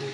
วิดี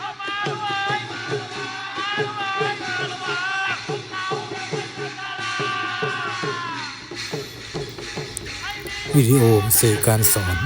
โอสื่อการสอน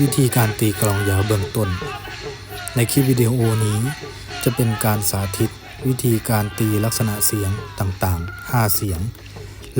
วิธีการตีกลองยาวเบื้องต้น ในคลิปวิดีโอนี้จะเป็นการสาธิต วิธีการตีลักษณะเสียงต่างๆ 5 เสียง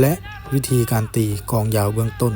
และวิธีการตีกลองยาวเบื้องต้น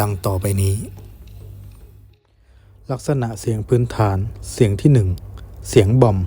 ดังต่อไปนี้ ลักษณะเสียงพื้นฐานเสียงที่ 1 เสียงบอม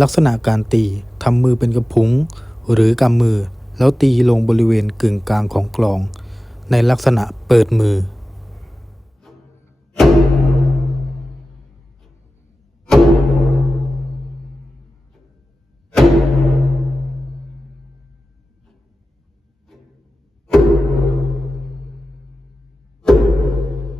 ลักษณะการตีทำมือเป็นกระพุ้ง หรือกำมือ แล้วตีลงบริเวณกึ่งกลางของกลอง ในลักษณะเปิดมือ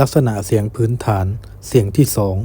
ลักษณะเสียงพื้นฐาน เสียงที่สอง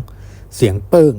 เสียงเปิ้ง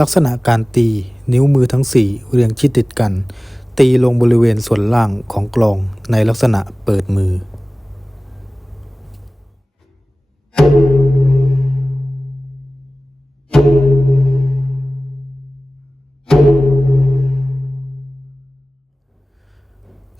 ลักษณะการตี นิ้วมือทั้งสี่เรียงชิดติดกัน ตีลงบริเวณส่วนล่างของกลองในลักษณะเปิดมือ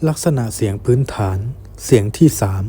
ลักษณะเสียงพื้นฐาน เสียงที่สาม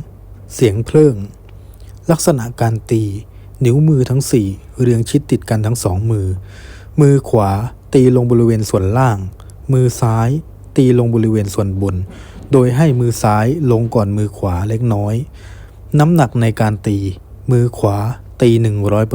เสียงเพลิง ลักษณะการตี นิ้วมือทั้งสี่เรียงชิดติดกันทั้งสองมือ มือขวาตีลงบริเวณส่วนล่าง มือซ้าย ตีลงบริเวณส่วนบน โดยให้มือซ้ายลงก่อนมือขวาเล็กน้อย น้ำหนักในการตี มือขวาตี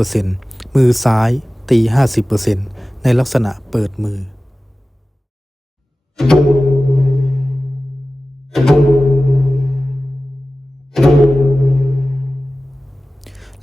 100%มือซ้ายตี 50%ในลักษณะเปิดมือ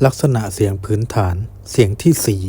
ลักษณะเสียงพื้นฐาน เสียงที่สี่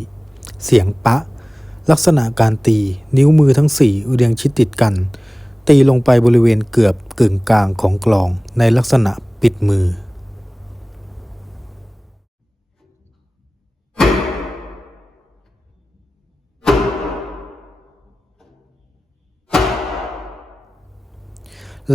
เสียงปะ ลักษณะการตี นิ้วมือทั้งสี่เรียงชิดติดกัน ตีลงไปบริเวณเกือบกึ่งกลางของกลองในลักษณะปิดมือ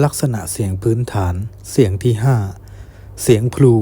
ลักษณะเสียงพื้นฐาน เสียงที่ห้าเสียงพลู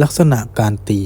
ลักษณะการตี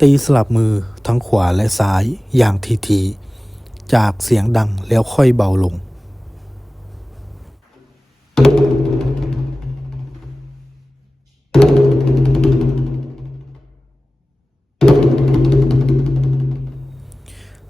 ตีสลับมือทั้งขวาและซ้ายอย่างทีที จากเสียงดังแล้วค่อยเบาลง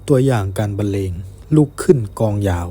ตัวอย่างการบรรเลง ลูกขึ้นกองยาว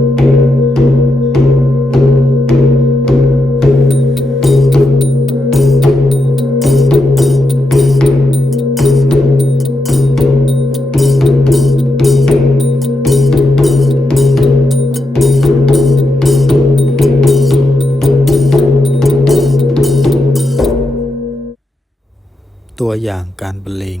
ตัวอย่างการบรรเลง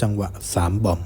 จังหวะสามบอม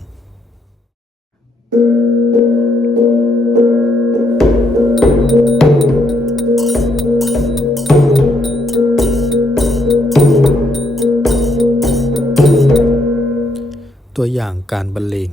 ตัวอย่างการบรรเลง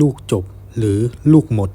ลูกจบหรือลูกหมด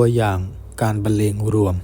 ตัวอย่างการบรรเลงรวม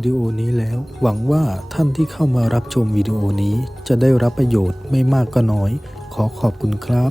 วิดีโอนี้แล้ว หวังว่าท่านที่เข้ามารับชมวิดีโอนี้จะได้รับประโยชน์ไม่มากก็น้อย ขอขอบคุณครับ